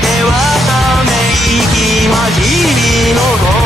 ではため息混じりの声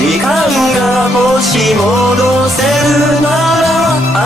時間がもし戻せるなら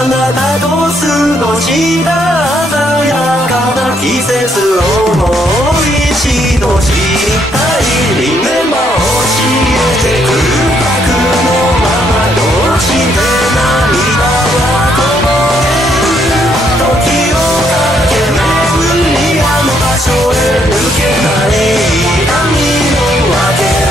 あなたと過ごしたい。